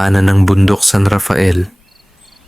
daanan ng bundok San Rafael,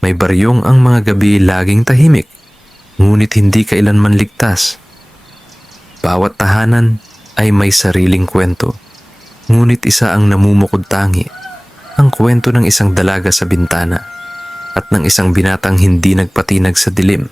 may baryong ang mga gabi laging tahimik, ngunit hindi kailanman ligtas. Bawat tahanan ay may sariling kwento, ngunit isa ang namumukod tangi, ang kwento ng isang dalaga sa bintana at ng isang binatang hindi nagpatinag sa dilim.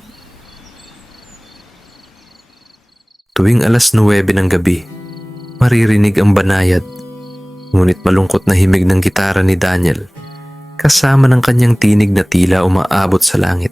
Tuwing alas 9 ng gabi, maririnig ang banayad, ngunit malungkot na himig ng gitara ni Daniel kasama ng kanyang tinig na tila umaabot sa langit.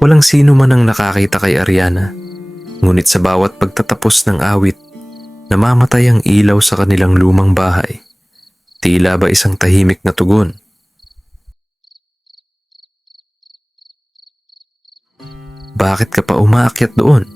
Walang sino man ang nakakita kay Ariana, ngunit sa bawat pagtatapos ng awit, namamatay ang ilaw sa kanilang lumang bahay. Tila ba isang tahimik na tugon? Bakit ka pa umaakyat doon?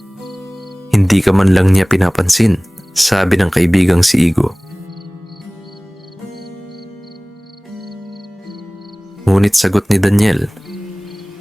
Hindi ka man lang niya pinapansin, sabi ng kaibigang si Igo. Ngunit sagot ni Daniel,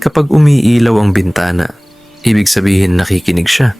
kapag umiilaw ang bintana, ibig sabihin nakikinig siya.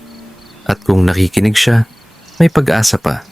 At kung nakikinig siya, may pag-asa pa.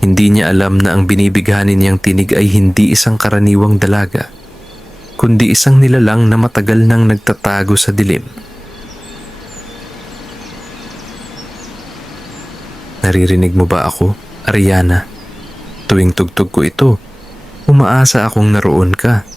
Hindi niya alam na ang binibighanin niyang tinig ay hindi isang karaniwang dalaga, kundi isang nilalang na matagal nang nagtatago sa dilim. Naririnig mo ba ako, Ariana? Tuwing tugtog ko ito, umaasa akong naroon ka.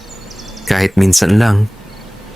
Kahit minsan lang,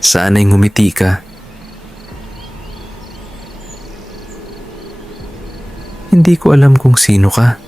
sana'y ngumiti ka. Hindi ko alam kung sino ka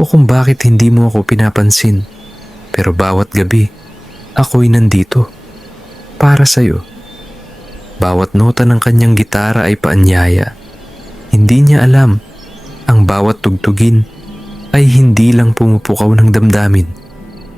o kung bakit hindi mo ako pinapansin. Pero bawat gabi, ako'y nandito. Para sa'yo. Bawat nota ng kanyang gitara ay paanyaya. Hindi niya alam, ang bawat tugtugin ay hindi lang pumupukaw ng damdamin,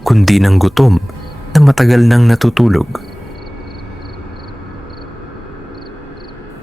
kundi ng gutom na matagal nang natutulog.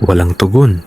Walang tugon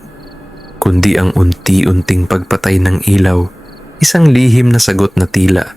kundi ang unti-unting pagpatay ng ilaw, isang lihim na sagot na tila,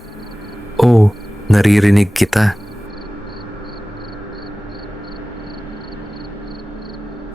O, naririnig kita.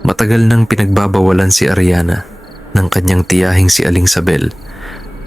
Matagal nang pinagbabawalan si Ariana ng kanyang tiyahing si Aling Sabel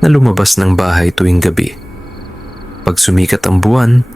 na lumabas ng bahay tuwing gabi. Pag sumikat ang buwan,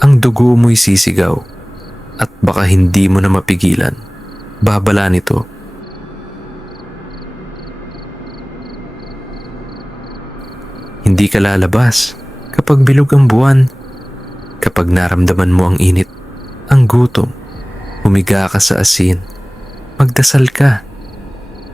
ang dugo mo'y sisigaw at baka hindi mo na mapigilan. Babala nito Hindi ka lalabas kapag bilog ang buwan, kapag naramdaman mo ang init, ang gutom, humiga ka sa asin, magdasal ka.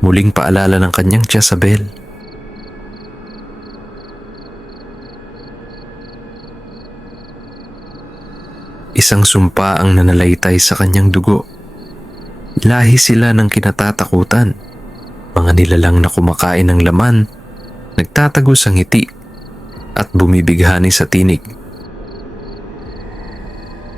Muling paalala ng kanyang Jezabel. Isang sumpa ang nanalaitay sa kanyang dugo. Lahi sila ng kinatatakutan. Mga nilalang na kumakain ng laman, nagtatagos ang ngiti at bumibighani sa tinig.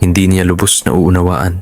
Hindi niya lubos na uunawaan,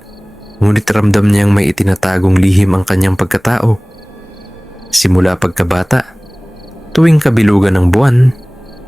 ngunit ramdam niyang may itinatagong lihim ang kanyang pagkatao. Simula pagkabata, tuwing kabilugan ng buwan,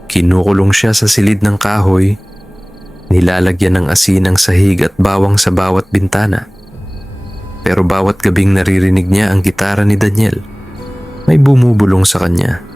kinukulong siya sa silid ng kahoy, nilalagyan ng asin ang sahig at bawang sa bawat bintana. Pero bawat gabing naririnig niya ang gitara ni Daniel, may bumubulong sa kanya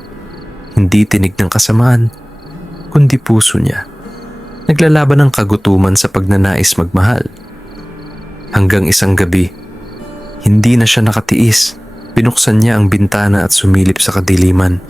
hindi tinig ng kasamaan, kundi puso niya. Naglalaban ng kagutuman sa pagnanais magmahal. Hanggang isang gabi, hindi na siya nakatiis. Binuksan niya ang bintana at sumilip sa kadiliman.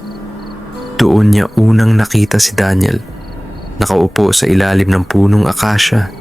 Doon niya unang nakita si Daniel. Nakaupo sa ilalim ng punong akasya.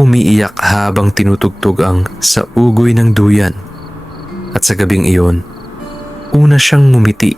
Umiiyak habang tinutugtog ang sa ugoy ng duyan. At sa gabing iyon, una siyang ngumiti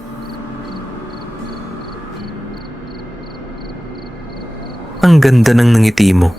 Ang ganda ng nangiti mo.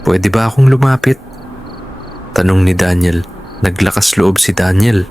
Pwede ba akong lumapit? Tanong ni Daniel. Naglakas loob si Daniel.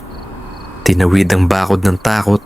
Tinawid ang bakod ng takot,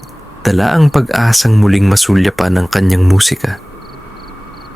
dala ang pag-asang muling masulya pa ng kanyang musika.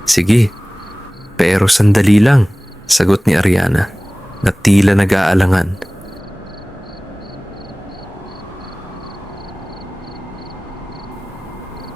Sige, pero sandali lang, sagot ni Ariana na tila nag-aalangan.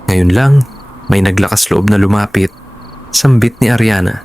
Ngayon lang, may naglakas loob na lumapit sambit ni Ariana.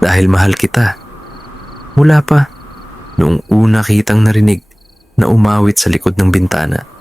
Dahil mahal kita. Mula pa, noong una kitang narinig na umawit sa likod ng bintana.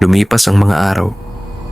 Lumipas ang mga araw.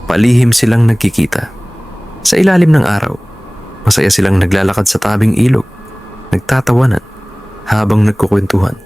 Palihim silang nagkikita. Sa ilalim ng araw, masaya silang naglalakad sa tabing ilog, nagtatawanan habang nagkukwentuhan.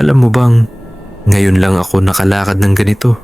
Alam mo bang, ngayon lang ako nakalakad ng ganito.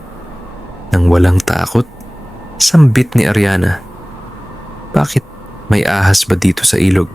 Nang walang takot, sambit ni Ariana. Bakit may ahas ba dito sa ilog?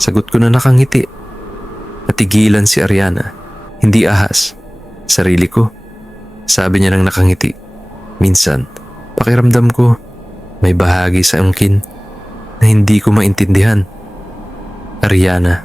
Sagot ko na nakangiti. Natigilan si Ariana. Hindi ahas. Sarili ko. Sabi niya nang nakangiti. Minsan, pakiramdam ko may bahagi sa angkin na hindi ko maintindihan. Ariana,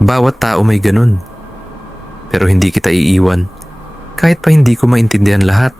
bawat tao may ganun. Pero hindi kita iiwan kahit pa hindi ko maintindihan lahat.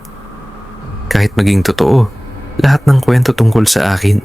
Kahit maging totoo, lahat ng kwento tungkol sa akin.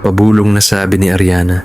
Pabulong na sabi ni Ariana.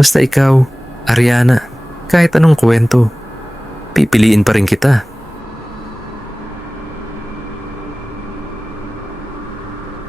Basta ikaw, Ariana, kahit anong kwento, pipiliin pa rin kita.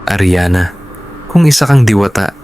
Ariana, kung isa kang diwata,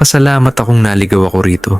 pasalamat akong naligaw ako rito.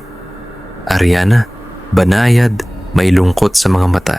Ariana, banayad, may lungkot sa mga mata.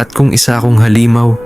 At kung isa akong halimaw,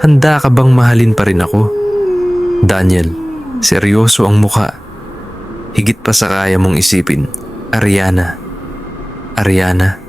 handa ka bang mahalin pa rin ako? Daniel, seryoso ang muka. Higit pa sa kaya mong isipin, Ariana. Ariana,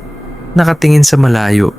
nakatingin sa malayo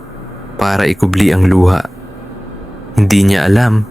para ikubli ang luha. Hindi niya alam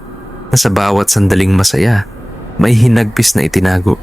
na sa bawat sandaling masaya, may hinagpis na itinago.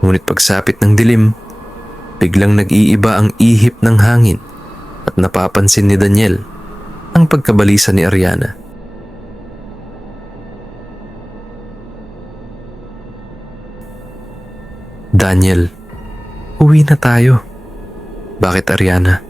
Ngunit pagsapit ng dilim, biglang nag-iiba ang ihip ng hangin at napapansin ni Daniel ang pagkabalisa ni Ariana. Daniel, uwi na tayo. Bakit Ariana?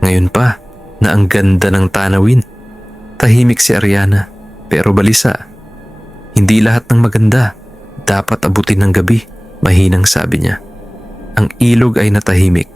Ngayon pa na ang ganda ng tanawin. Tahimik si Ariana pero balisa. Hindi lahat ng maganda dapat abutin ng gabi, mahinang sabi niya. Ang ilog ay natahimik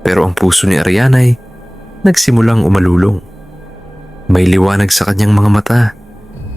pero ang puso ni Ariana ay nagsimulang umalulong. May liwanag sa kanyang mga mata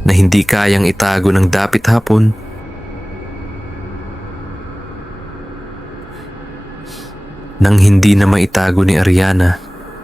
na hindi kayang itago ng dapit hapon Nang hindi na maitago ni Ariana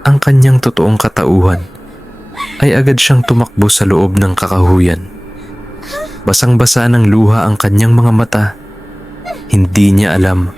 ang kanyang totoong katauhan, ay agad siyang tumakbo sa loob ng kakahuyan. Basang-basa ng luha ang kanyang mga mata. Hindi niya alam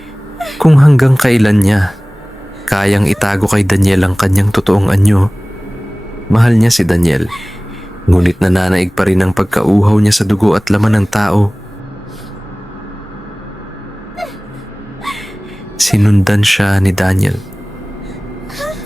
kung hanggang kailan niya kayang itago kay Daniel ang kanyang totoong anyo. Mahal niya si Daniel, ngunit nananaig pa rin ang pagkauhaw niya sa dugo at laman ng tao Sinundan siya ni Daniel.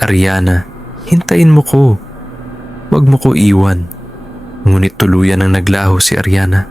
Ariana, hintayin mo ko. Huwag mo ko iwan. Ngunit tuluyan ang naglaho si Ariana.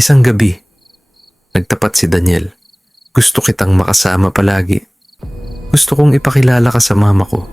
Isang gabi, nagtapat si Daniel. Gusto kitang makasama palagi. Gusto kong ipakilala ka sa mama ko.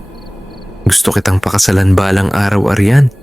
Gusto kitang pakasalan balang araw, Arian.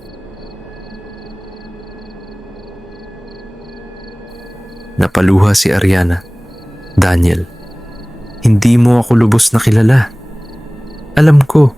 Napaluha si Ariana. Daniel, hindi mo ako lubos na kilala. Alam ko,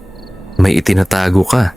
may itinatago ka.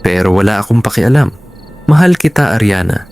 Pero wala akong pakialam. Mahal kita, Ariana.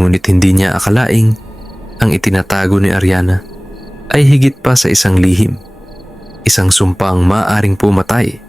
Ngunit hindi niya akalaing ang itinatago ni Ariana ay higit pa sa isang lihim. Isang sumpang maaring pumatay.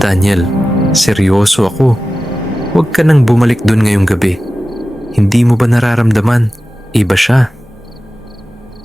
Daniel, seryoso ako. Huwag ka nang bumalik dun ngayong gabi. Hindi mo ba nararamdaman? Iba siya.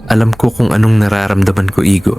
Alam ko kung anong nararamdaman ko, Igo.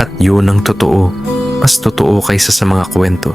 At yun ang totoo. Mas totoo kaysa sa mga kwento.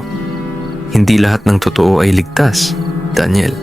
Hindi lahat ng totoo ay ligtas, Daniel.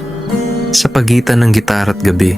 Sa pagitan ng gitara at gabi,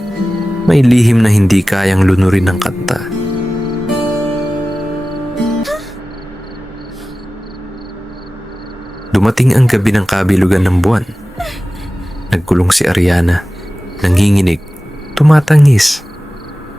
may lihim na hindi kayang lunurin ng kanta. Dumating ang gabi ng kabilugan ng buwan. Nagkulong si Ariana. Nanginginig. Tumatangis.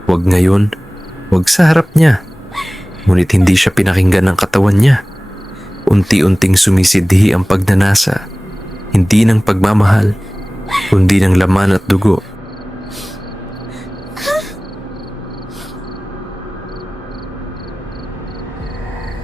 Huwag ngayon. Huwag sa harap niya. Ngunit hindi siya pinakinggan ng katawan niya. Unti-unting sumisidhi ang pagnanasa. Hindi ng pagmamahal, kundi ng laman at dugo.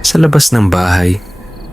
Sa labas ng bahay,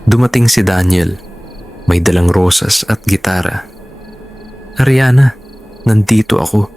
dumating si Daniel. May dalang rosas at gitara. Ariana, nandito ako.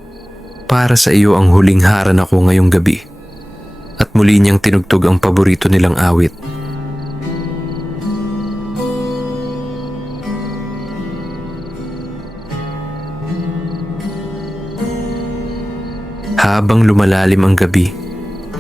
Para sa iyo ang huling haran ako ngayong gabi. At muli niyang tinugtog ang paborito nilang awit. Habang lumalalim ang gabi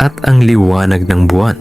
at ang liwanag ng buwan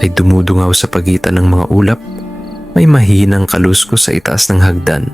ay dumudungaw sa pagitan ng mga ulap, may mahinang kalusko sa itaas ng hagdan.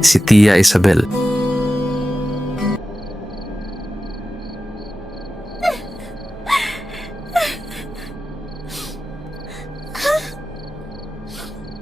Si Tia Isabel.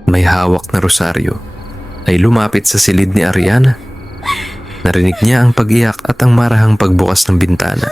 May hawak na rosaryo ay lumapit sa silid ni Ariana. Narinig niya ang pag-iyak at ang marahang pagbukas ng bintana.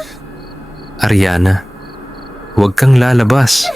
Ariana, huwag kang lalabas.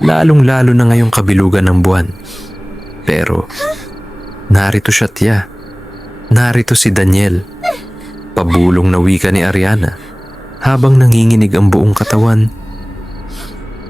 Lalong-lalo na ngayong kabilugan ng buwan. Pero, narito siya tiya. Narito si Daniel. Pabulong na wika ni Ariana habang nanginginig ang buong katawan.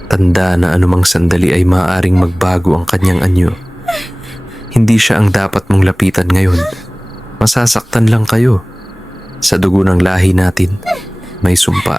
Tanda na anumang sandali ay maaaring magbago ang kanyang anyo. Hindi siya ang dapat mong lapitan ngayon. Masasaktan lang kayo. Sa dugo ng lahi natin, may sumpa.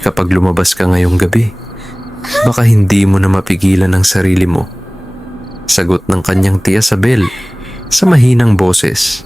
Kapag lumabas ka ngayong gabi, baka hindi mo na mapigilan ang sarili mo. Sagot ng kanyang tiya Sabel sa mahinang boses.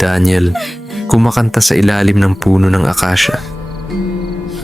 Daniel, kumakanta sa ilalim ng puno ng akasya.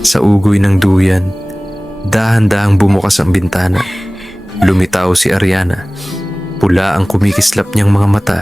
Sa ugoy ng duyan, dahan-dahang bumukas ang bintana. Lumitaw si Ariana. Pula ang kumikislap niyang mga mata.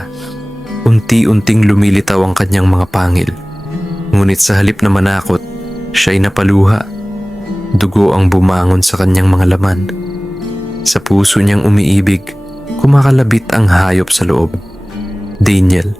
Unti-unting lumilitaw ang kanyang mga pangil. Ngunit sa halip na manakot, siya'y napaluha. Dugo ang bumangon sa kanyang mga laman. Sa puso niyang umiibig, kumakalabit ang hayop sa loob. Daniel,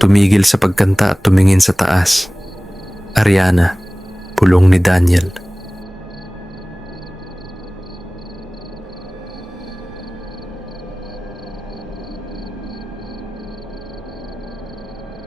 tumigil sa pagkanta at tumingin sa taas. Ariana, pulong ni Daniel.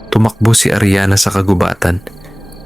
Tumakbo si Ariana sa kagubatan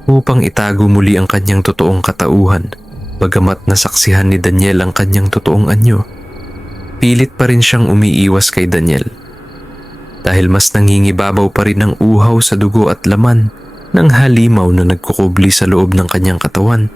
upang itago muli ang kanyang totoong katauhan. Bagamat nasaksihan ni Daniel ang kanyang totoong anyo, pilit pa rin siyang umiiwas kay Daniel. Dahil mas nangingibabaw pa rin ang uhaw sa dugo at laman ng halimaw na nagkukubli sa loob ng kanyang katawan.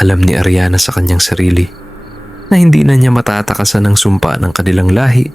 Alam ni Ariana sa kanyang sarili na hindi na niya matatakasan ang sumpa ng kanilang lahi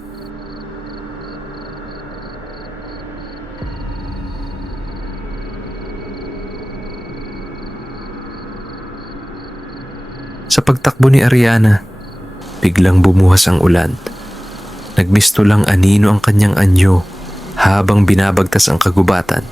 Sa pagtakbo ni Ariana, biglang bumuhas ang ulan. Nagmisto lang anino ang kanyang anyo habang binabagtas ang kagubatan.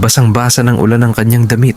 Basang-basa ng ulan ang kanyang damit.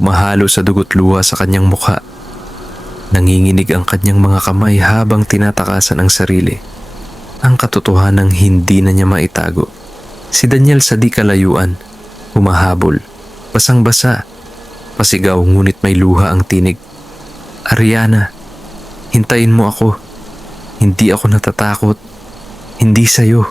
Humahalo sa dugot luha sa kanyang mukha. Nanginginig ang kanyang mga kamay habang tinatakasan ang sarili. Ang katotohanang hindi na niya maitago. Si Daniel sa di kalayuan, humahabol, basang-basa, pasigaw ngunit may luha ang tinig. Ariana, hintayin mo ako. Hindi ako natatakot. Hindi sa'yo.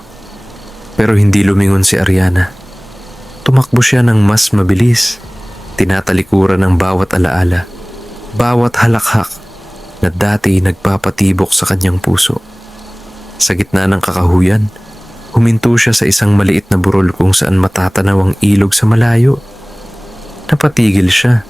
Pero hindi lumingon si Ariana. Tumakbo siya ng mas mabilis. Tinatalikuran ng bawat alaala. Bawat halakhak na dati nagpapatibok sa kanyang puso. Sa gitna ng kakahuyan, huminto siya sa isang maliit na burol kung saan matatanaw ang ilog sa malayo. Napatigil siya.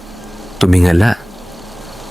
Tumingala.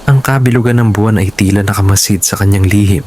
Ang kabilugan ng buwan ay tila nakamasid sa kanyang lihim.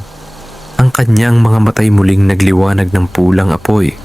Ang kanyang mga matay muling nagliwanag ng pulang apoy.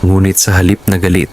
Ngunit sa halip na galit,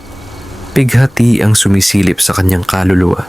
pighati ang sumisilip sa kanyang kaluluwa.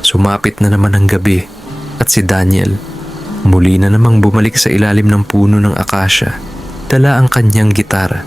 Sumapit na naman ang gabi at si Daniel muli na namang bumalik sa ilalim ng puno ng akasya. Dala ang kanyang gitara.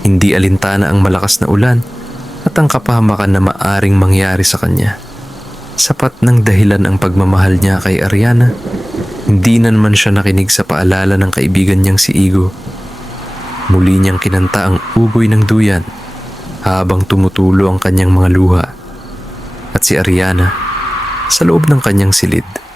Hindi alintana ang malakas na ulan at ang kapahamakan na maaring mangyari sa kanya. Sapat ng dahilan ang pagmamahal niya kay Ariana. Hindi na naman siya nakinig sa paalala ng kaibigan niyang si Igo. Muli niyang kinanta ang ugoy ng duyan habang tumutulo ang kanyang mga luha. At si Ariana sa loob ng kanyang silid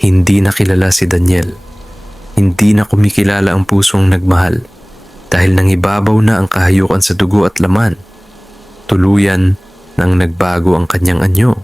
Hindi na kilala si Daniel. Hindi na kumikilala ang pusong nagmahal dahil nangibabaw na ang kahayukan sa dugo at laman. Tuluyan nang nagbago ang kanyang anyo.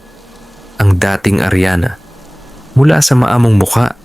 Ang dating Ariana mula sa maamong muka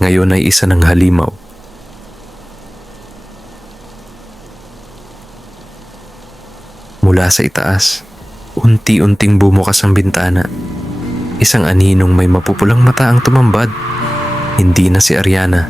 ngayon ay isa ng halimaw. Mula sa itaas, unti-unting bumukas ang bintana. Isang aninong may mapupulang mata ang tumambad. Hindi na si Ariana,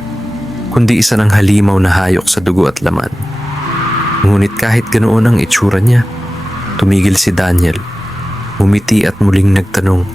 kundi isa ng halimaw na hayok sa dugo at laman. Ngunit kahit ganoon ang itsura niya, tumigil si Daniel. Umiti at muling nagtanong,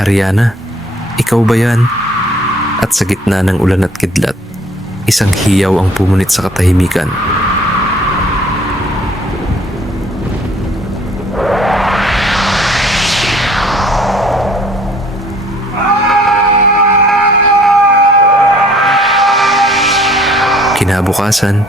Ariana, ikaw ba yan? At sa gitna ng ulan at kidlat, isang hiyaw ang pumunit sa katahimikan. Kinabukasan,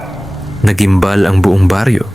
nagimbal ang buong baryo.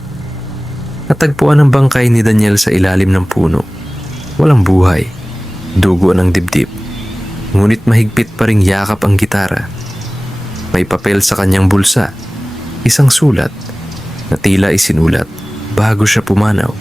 Natagpuan ang bangkay ni Daniel sa ilalim ng puno. Walang buhay, dugo ng dibdib. Ngunit mahigpit pa ring yakap ang gitara. May papel sa kanyang bulsa, isang sulat na tila isinulat bago siya pumanaw.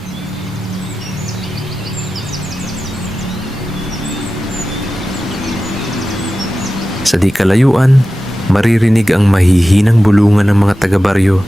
Sa di kalayuan, maririnig ang mahihinang bulungan ng mga taga-baryo,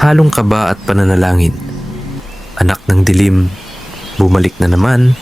halong kaba at pananalangin. Anak ng dilim, bumalik na naman,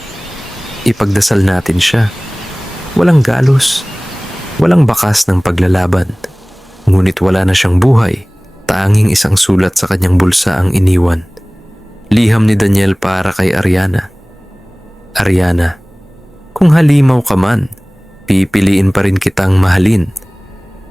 ipagdasal natin siya. Walang galos, walang bakas ng paglalaban. Ngunit wala na siyang buhay, tanging isang sulat sa kanyang bulsa ang iniwan. Liham ni Daniel para kay Ariana. Ariana, kung halimaw ka man, pipiliin pa rin kitang mahalin.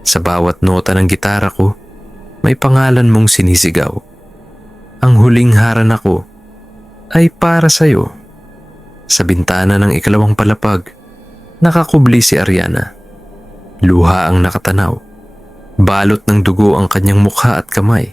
Sa bawat nota ng gitara ko, may pangalan mong sinisigaw. Ang huling haran ako ay para sa'yo. Sa bintana ng ikalawang palapag, nakakubli si Ariana. Luha ang nakatanaw. Balot ng dugo ang kanyang mukha at kamay.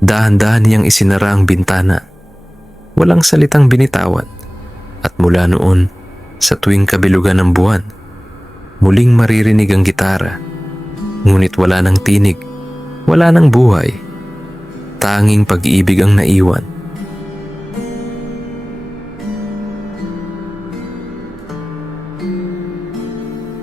Dahan-dahan niyang isinara ang bintana. Walang salitang binitawan. At mula noon, sa tuwing kabilugan ng buwan, muling maririnig ang gitara. Ngunit wala ng tinig, wala ng buhay. Tanging pag-ibig ang naiwan.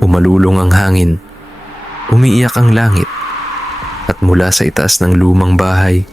Umalulong ang hangin, umiiyak ang langit, at mula sa itaas ng lumang bahay,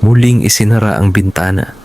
muling isinara ang bintana.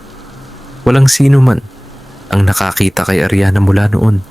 Walang sino man ang nakakita kay Ariana mula noon.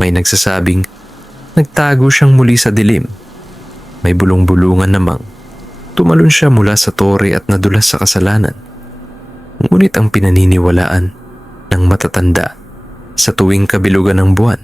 May nagsasabing nagtago siyang muli sa dilim. May bulong-bulungan namang tumalon siya mula sa tore at nadulas sa kasalanan. Ngunit ang pinaniniwalaan ng matatanda sa tuwing kabilugan ng buwan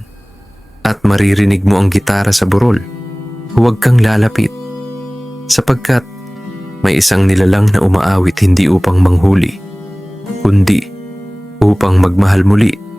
at maririnig mo ang gitara sa burol, huwag kang lalapit sapagkat may isang nilalang na umaawit hindi upang manghuli, kundi upang magmahal muli